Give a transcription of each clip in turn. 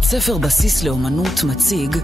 בית ספר בסיס לאומנות מציג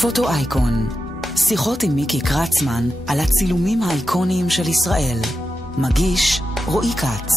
פוטו אייקון. שיחות עם מיקי קרצמן על הצילומים האיקוניים של ישראל. מגיש רועי כץ.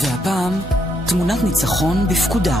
והפעם, תמונת ניצחון בפקודה.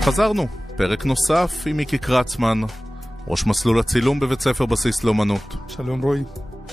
חזרנו, פרק נוסף עם מיקי קרצמן, ראש מסלול הצילום בבית ספר בסיס לאומנות. שלום רועי.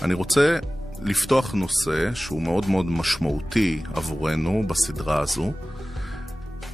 אני רוצה לפתוח נושא שהוא מאוד מאוד משמעותי עבורנו בסדרה הזו,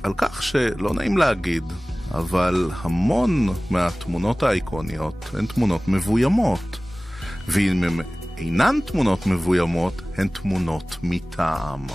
על כך שלא נעים להגיד, אבל המון מהתמונות האיקוניות הן תמונות מבוימות. ואם הן אינן תמונות מבוימות, הן תמונות מטעם.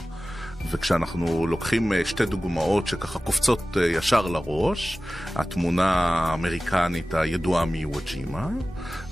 וכשאנחנו לוקחים אה, שתי דוגמאות שככה קופצות אה, ישר לראש, התמונה האמריקנית הידועה מאיוו ג'ימה,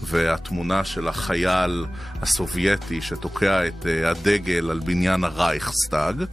והתמונה של החייל הסובייטי שתוקע את אה, הדגל על בניין הרייכסטאג,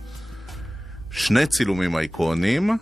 שני צילומים איקונים,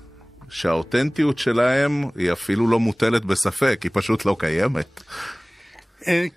שהאותנטיות שלהם היא אפילו לא מוטלת בספק, היא פשוט לא קיימת.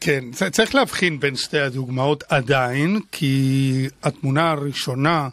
כן, צריך להבחין בין שתי הדוגמאות עדיין, כי התמונה הראשונה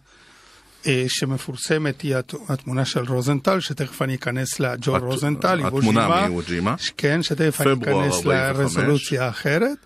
אה, שמפורסמת היא התמונה של רוזנטל, שתכף אני אכנס לג'ו רוזנטל, התמונה מיווג'ימה. כן, שתכף אני אכנס לרזולוציה האחרת.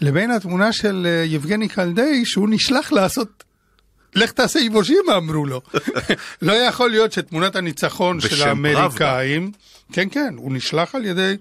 לבין התמונה של אה, יבגני קלדאי, שהוא נשלח לעשות לך תעשה איבוז'ימה, אמרו לו. לא יכול להיות שתמונת הניצחון של האמריקאים, כן, כן, הוא נשלח על ידי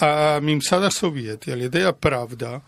הממסד הסובייטי, על ידי הפראבדה,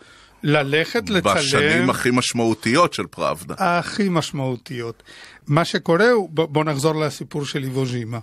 ללכת לצלם... בשנים הכי משמעותיות של פראבדה. הכי משמעותיות. מה שקורה הוא, בוא נחזור לסיפור של איבוז'ימה.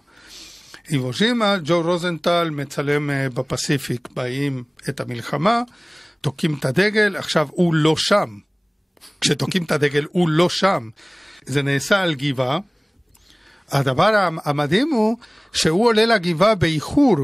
איבוז'ימה, ג'ו רוזנטל מצלם אה, בפסיפיק, באים את המלחמה, תוקעים את הדגל, עכשיו הוא לא שם. כשתוקעים את הדגל הוא לא שם. זה נעשה על גבעה. הדבר המדהים הוא שהוא עולה לגבעה באיחור,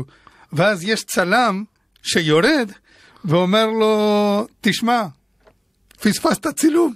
ואז יש צלם שיורד ואומר לו, תשמע, פספסת צילום.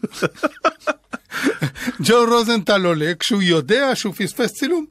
ג'ו רוזנטל עולה כשהוא יודע שהוא פספס צילום,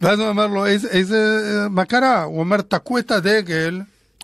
ואז הוא אומר לו, איזה, איזה, מה קרה? הוא אומר, תקעו את הדגל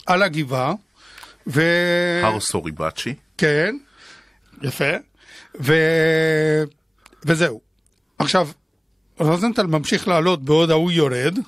על הגבעה, ו... הר סוריבצ'י. כן, יפה, ו... וזהו. עכשיו, רוזנטל ממשיך לעלות בעוד ההוא יורד,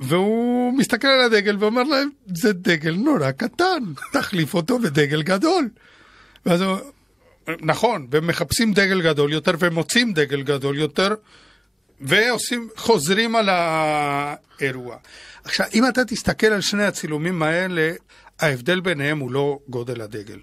והוא מסתכל על הדגל ואומר להם, זה דגל נורא קטן, תחליף אותו בדגל גדול. ואז הוא, נכון, והם מחפשים דגל גדול יותר ומוצאים דגל גדול יותר, ועושים, חוזרים על האירוע. עכשיו, אם אתה תסתכל על שני הצילומים האלה, ההבדל ביניהם הוא לא גודל הדגל.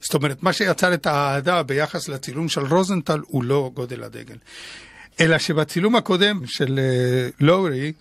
זאת אומרת, מה שיצר את האהדה ביחס לצילום של רוזנטל הוא לא גודל הדגל. אלא שבצילום הקודם של uh, לואורי,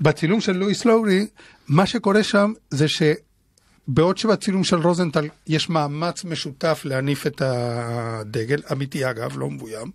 בצילום של לואיס לואורי, מה שקורה שם זה שבעוד שבצילום של רוזנטל יש מאמץ משותף להניף את הדגל, אמיתי אגב, לא מבוים,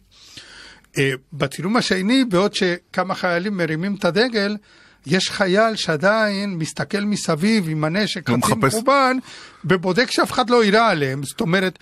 אה, בצילום השני, בעוד שכמה חיילים מרימים את הדגל, יש חייל שעדיין מסתכל מסביב עם הנשק חצי מכוון, ובודק שאף אחד לא יירה עליהם. זאת אומרת,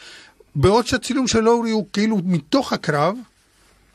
בעוד שהצילום של אורי הוא כאילו מתוך הקרב,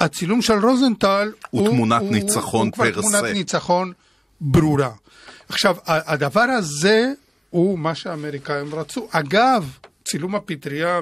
הצילום של רוזנטל הוא, הוא תמונת הוא, ניצחון פר הוא כבר תמונת ניצחון ברורה. עכשיו, הדבר הזה הוא מה שהאמריקאים רצו. אגב, צילום הפטריה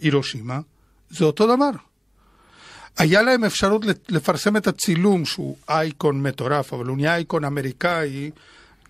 מהירושימה זה אותו דבר. היה להם אפשרות לפרסם את הצילום, שהוא אייקון מטורף, אבל הוא נהיה אייקון אמריקאי.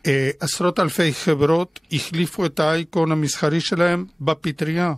אה, עשרות אלפי חברות החליפו את האייקון המסחרי שלהם בפטריה.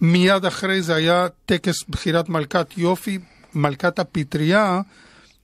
מיד אחרי זה היה טקס בחירת מלכת יופי, מלכת הפטריה,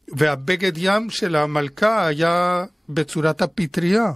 והבגד ים של המלכה היה בצורת הפטריה.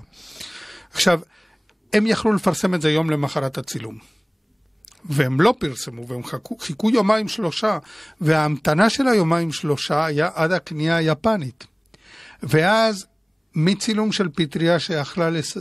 עכשיו, הם יכלו לפרסם את זה יום למחרת הצילום. והם לא פרסמו, והם חיכו, חיכו יומיים שלושה, וההמתנה של היומיים שלושה היה עד הקנייה היפנית. ואז מצילום של פטריה שיכלה לס,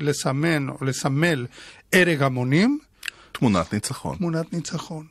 לסמן או לסמל הרג המונים, תמונת ניצחון. תמונת ניצחון.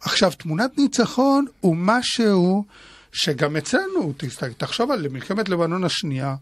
עכשיו, תמונת ניצחון הוא משהו שגם אצלנו, תחשוב על מלחמת לבנון השנייה,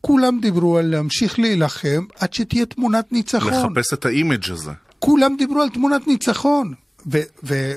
כולם דיברו על להמשיך להילחם עד שתהיה תמונת ניצחון. לחפש את ה image הזה. כולם דיברו על תמונת ניצחון.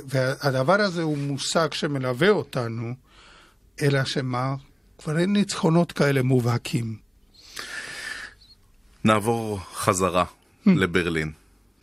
והדבר הזה הוא מושג שמלווה אותנו, אלא שמה? כבר אין ניצחונות כאלה מובהקים. נעבור חזרה הממ. לברלין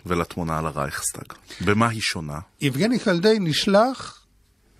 ולתמונה על הרייכסטאג. במה היא שונה? יבגני חלדי נשלח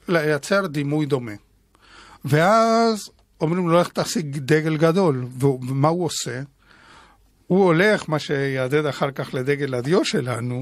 לייצר דימוי דומה. ואז אומרים לו, לך תשיג דגל גדול. ומה הוא עושה? הוא הולך, מה שיעדד אחר כך לדגל הדיו שלנו,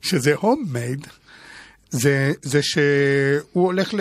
שזה הוממייד, זה, זה שהוא הולך ל,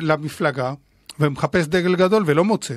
למפלגה ומחפש דגל גדול ולא מוצא.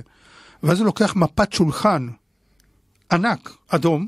ואז הוא לוקח מפת שולחן ענק, אדום,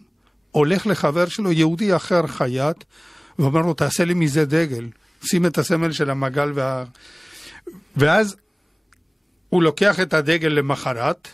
הולך לחבר שלו, יהודי אחר חייט, ואומר לו, תעשה לי מזה דגל. שים את הסמל של המגל וה... ואז הוא לוקח את הדגל למחרת,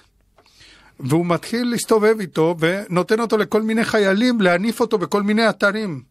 והוא מתחיל להסתובב איתו ונותן אותו לכל מיני חיילים להניף אותו בכל מיני אתרים.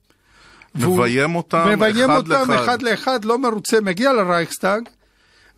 מביים אותם מביים אחד אותם לאחד. אחד לאחד, לא מרוצה, מגיע לרייכסטאג,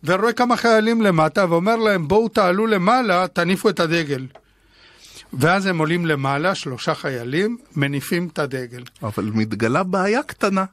ורואה כמה חיילים למטה, ואומר להם, בואו תעלו למעלה, תניפו את הדגל. ואז הם עולים למעלה, שלושה חיילים, מניפים את הדגל. אבל מתגלה בעיה קטנה.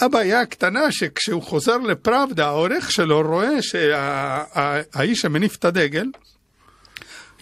הבעיה הקטנה שכשהוא חוזר לפראבדה, העורך שלו רואה שהאיש שמניף את הדגל,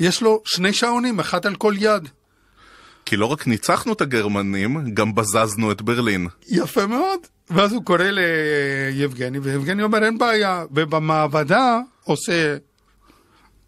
יש לו שני שעונים, אחד על כל יד. כי לא רק ניצחנו את הגרמנים, גם בזזנו את ברלין. יפה מאוד. ואז הוא קורא ליבגני, ויבגני אומר אין בעיה, ובמעבדה עושה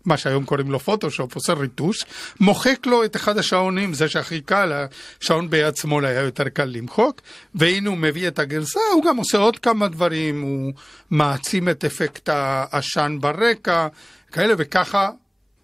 מה שהיום קוראים לו פוטושופ, עושה ריטוש, מוחק לו את אחד השעונים, זה שהכי קל, השעון ביד שמאל היה יותר קל למחוק, והנה הוא מביא את הגרסה, הוא גם עושה עוד כמה דברים, הוא מעצים את אפקט העשן ברקע, כאלה, וככה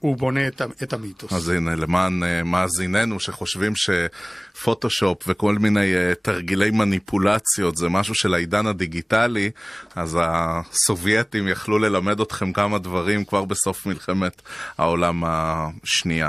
הוא בונה את, את המיתוס. אז הנה, למען uh, מאזיננו שחושבים שפוטושופ וכל מיני uh, תרגילי מניפולציות זה משהו של העידן הדיגיטלי, אז הסובייטים יכלו ללמד אתכם כמה דברים כבר בסוף מלחמת העולם השנייה.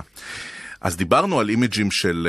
אז דיברנו על image ים של,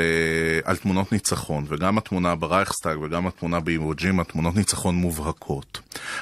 אה, על תמונות ניצחון, וגם התמונה ברייכסטאג וגם התמונה באיוו ג'ימה, התמונות ניצחון מובהקות.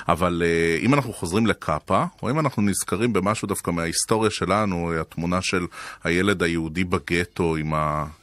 אבל אה, אם אנחנו חוזרים לקאפה, או אם אנחנו נזכרים במשהו דווקא מההיסטוריה שלנו, התמונה של הילד היהודי בגטו עם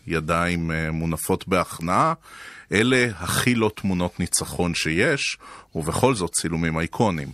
הידיים מונפות בהכנעה, אלה הכי לא תמונות ניצחון שיש, ובכל זאת צילומים איקוניים.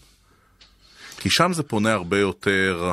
כי שם זה פונה הרבה יותר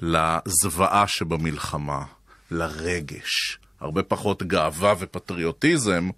לזוועה שבמלחמה. לרגש. הרבה פחות גאווה ופטריוטיזם,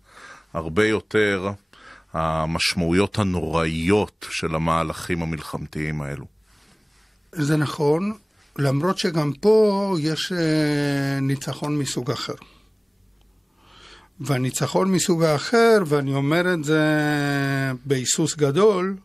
הרבה יותר המשמעויות הנוראיות של המהלכים המלחמתיים האלו. זה נכון, למרות שגם פה יש אה, ניצחון מסוג אחר. והניצחון מסוג האחר, ואני אומר את זה בהיסוס גדול,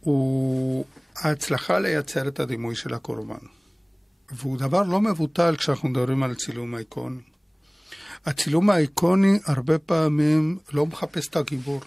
הוא ההצלחה לייצר את הדימוי של הקורבן. והוא דבר לא מבוטל כשאנחנו מדברים על צילום אייקוני. הצילום האייקוני הרבה פעמים לא מחפש את הגיבור,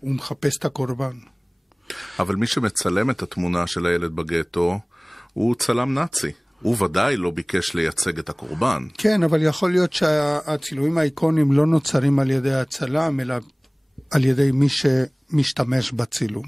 הוא מחפש את הקורבן. אבל מי שמצלם את התמונה של הילד בגטו הוא צלם נאצי. הוא ודאי לא ביקש לייצג את הקורבן. כן, אבל יכול להיות שהצילומים האיקונים לא נוצרים על ידי הצלם, אלא על ידי מי שמשתמש בצילום.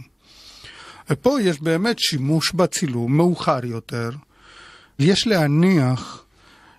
ופה יש באמת שימוש בצילום מאוחר יותר, יש להניח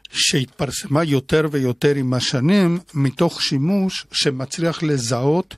שהתפרסמה יותר ויותר עם השנים מתוך שימוש שמצליח לזהות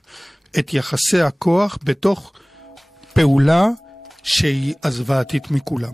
את יחסי הכוח בתוך פעולה שהיא הזוועתית מכולם.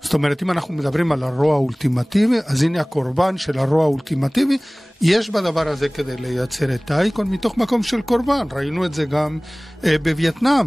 זאת אומרת, אם אנחנו מדברים על הרוע האולטימטיבי, אז הנה הקורבן של הרוע האולטימטיבי, יש בדבר הזה כדי לייצר את האייקון מתוך מקום של קורבן. ראינו את זה גם אה, בווייטנאם.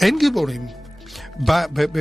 אין גיבורים,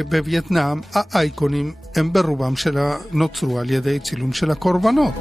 בווייטנאם האייקונים הם ברובם שלה נוצרו על ידי צילום של הקורבנות.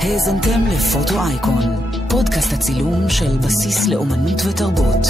האזנתם לפוטו אייקון, פודקאסט הצילום של בסיס לאומנות ותרבות.